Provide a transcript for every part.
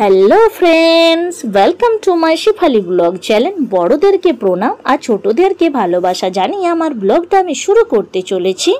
Hello friends welcome to my Shefali blog channel বড়দেরকে প্রণাম আর ছোটদেরকে ভালোবাসা জানিয়ে আমার ব্লগটা আমি শুরু করতে চলেছি।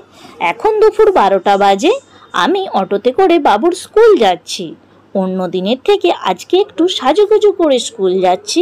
এখন দুপুর বারোটা বাজে। আমি অটোতে করে বাবুর স্কুল যাচ্ছি। অন্য দিনের থেকে আজকে একটু সাজুগুজু করে স্কুল যাচ্ছি।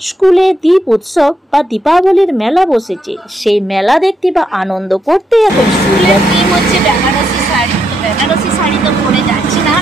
স্কুলে দ্বীপ উৎসব বা দীপাবলির মেলা বসেছে। সেই মেলা দেখতে বা আনন্দ করতে এখন স্কুল হচ্ছে বেনারসি শাড়ি। বেনারসি শাড়ি তো পরে যাচ্ছি না।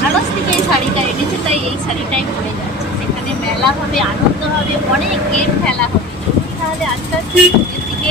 বেনারস থেকে এই শাড়িটা এনেছে, তাই এই শাড়িটাই পরে যাচ্ছে। সেখানে মেলা হবে, আনন্দ হবে, অনেক গেম খেলা হবে। চলুন তাহলে আস্তে আস্তে দিকে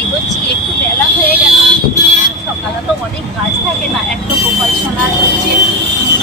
এগোচ্ছি, একটু বেলা হয়ে গেল, সকালে তো অনেক কাজ থাকে না একটা গোপাল সোনার হচ্ছে,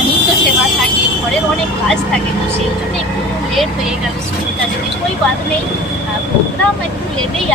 নিত্য সেবা থাকে, ঘরের অনেক কাজ থাকে, তো সেই জন্য একটু লেট হয়ে গেল, স্কুলটা যদি কই বাদ নেই।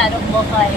আরম্ভ হয়।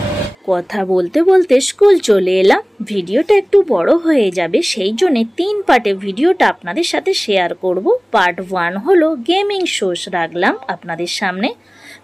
কথা বলতে বলতে স্কুল চলে এলাম। ভিডিওটা একটু বড় হয়ে যাবে সেই জন্যে তিন পার্টে ভিডিওটা আপনাদের সাথে শেয়ার করব। পার্ট ওয়ান হলো গেমিং শোস রাখলাম আপনাদের সামনে।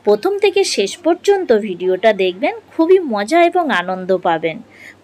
প্রথম থেকে শেষ পর্যন্ত ভিডিওটা দেখবেন খুবই মজা এবং আনন্দ পাবেন।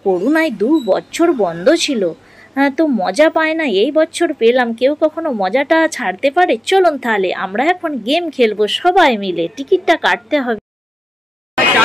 করোনায় দু বছর বন্ধ ছিল। হ্যাঁ, তো মজা পায় না এই বছর পেলাম। কেউ কখনো মজাটা ছাড়তে পারে? চলুন তাহলে আমরা এখন গেম খেলব সবাই মিলে। টিকিটটা কাটতে হবে।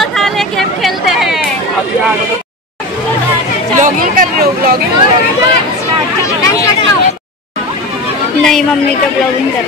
गेम खेलते हैं। ब्लॉगिंग कर हो ब्लॉगिंग नहीं मम्मी का ब्लॉगिंग कर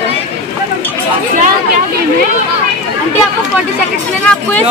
क्या क्या गेम है। आंटी आपको फोर्टी आपको ये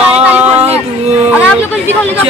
अगर आप लोग कुछ भी खोलेगा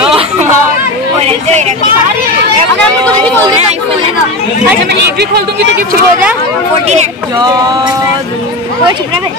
अगर आप लोग कुछ भी मिलेगा अच्छा मैं एक भी खोल दूँगी तो गिफ्ट हो फोर्टी छुप रहा है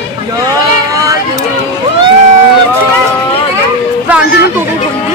बांधी में टोटल खोल दी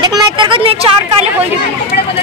देख मैं तेरे को इतने चार ताले खोल दी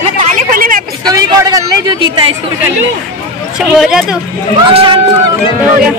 मैं ताले खोले मैं इसको भी रिकॉर्ड कर ले जो जीता है इसको भी कर ले। चुप हो जा तू। शांत हो गया।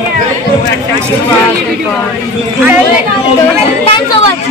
थैंक्स सो मच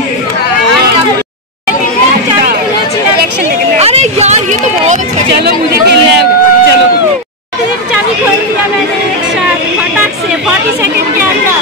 अरे यार ये तो बहुत अच्छा चलो मुझे खेलना है। चलो। चाबी खोल दिया मैंने साथ फटाक से 40 सेकंड के अंदर।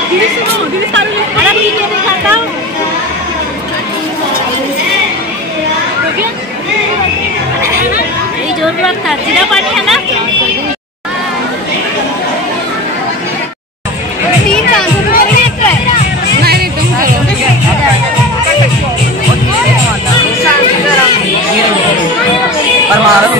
बहुत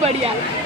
बढ़िया।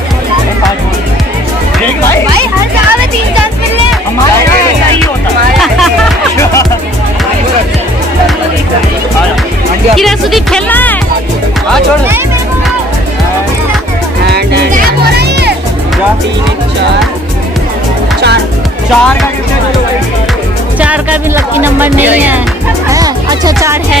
चार है।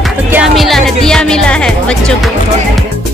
तो क्या मिला है? दिया मिला है बच्चों को।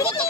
Look at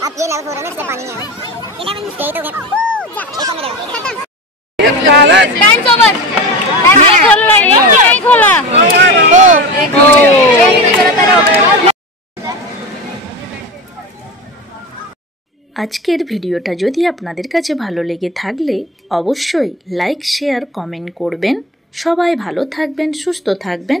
আজকের ভিডিওটা যদি আপনাদের কাছে ভালো লেগে থাকলে অবশ্যই লাইক, শেয়ার, কমেন্ট করবেন। সবাই ভালো থাকবেন, সুস্থ থাকবেন।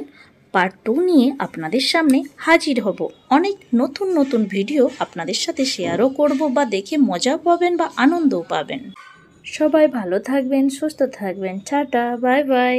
পার্ট টু নিয়ে আপনাদের সামনে হাজির হব। অনেক নতুন নতুন ভিডিও আপনাদের সাথে শেয়ারও করব বা দেখে মজা পাবেন বা আনন্দও পাবেন। সবাই ভালো থাকবেন সুস্থ থাকবেন। Tata bye bye.